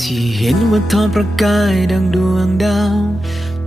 ที่เห็นว่าทอนประกายดังดวงดาว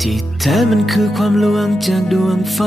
ที่แท้มันคือความลวงจากดวงไฟ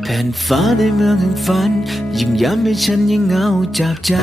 แผ่นฟ้าในเมืองแห่งฝัน ยิ่งย้ำให้ฉันยิ่งเหงาจากใจ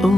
โอ้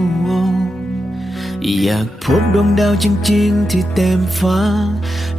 อยากพบดวงดาวจริง ๆ ที่เต็มฟ้า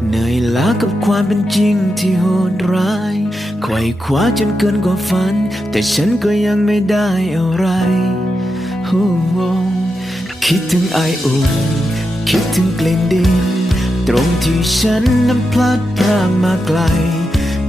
เหนื่อยล้ากับความเป็นจริงที่โหดร้าย ไขว่คว้าจนเกินกว่าฝัน แต่ฉันก็ยังไม่ได้อะไรโอ้คิดถึงไออุ่นคิดถึงกลิ่นดิน ตรงที่ฉันนั้นพลัดพรากมาไกล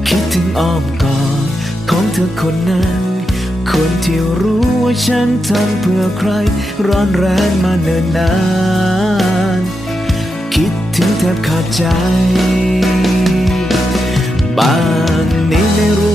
คิดถึงอ้อมกอดของเธอคนนั้น คนที่รู้ว่าฉันทำเพื่อใคร ร้อนแรงมาเนิ่นนาน คิดถึงแทบขาดใจบางนี้ไม่รู้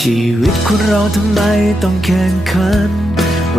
ชีวิตคนเราทำไมต้องแข่งขัน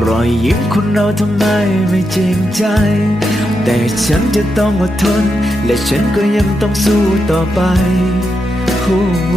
รอยยิ้มคนเราทำไมไม่จริงใจ แต่ฉันจะต้องอดทน และฉันก็ยังต้องสู้ต่อไปโอ้โห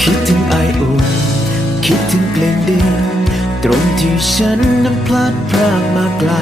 คิดถึงไออุ่น คิดถึงกลิ่นดินตรงที่ฉันนั้นพลัดพรากมาไกล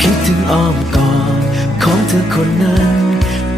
คิดถึงอ้อมกอดของเธอคนนั้น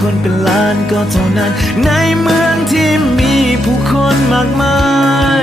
คนเป็นล้านก็เท่านั้น ในเมืองที่มีผู้คนมากมา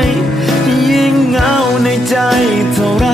ย ยิ่งเงาในใจเท่าไร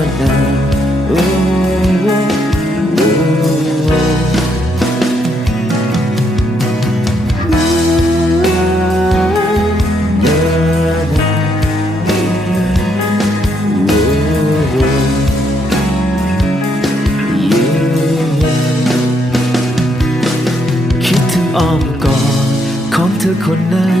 อ้อมกอดของเธอคนนั้น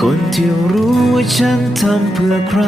คนที่รู้ว่าฉันทำเพื่อใคร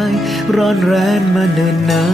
ร้อนแรงมาเนิ่นนา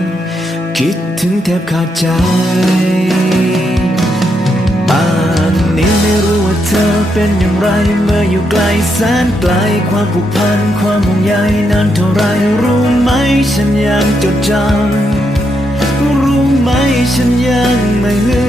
นคิดถึงแทบขาดใจป่านนี้ไม่รู้ว่าเธอเป็นอย่างไร เมื่ออยู่ไกลแสนไกลความผูกพันความห่วงใยนานเท่าไรรู้ไหมฉันยังจดจำรู้ไหมฉันยังไม่ลืม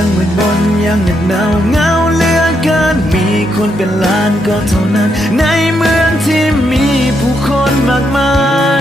ยังมืดมนยังเหน็บหนาวเงาเหลือเกิน มีคนเป็นล้านก็เท่านั้น ในเมืองที่มีผู้คนมากมา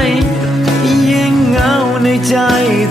ย ยิ่งเงาในใจ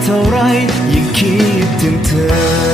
เท่าไร ยิ่งคิดถึงเธอ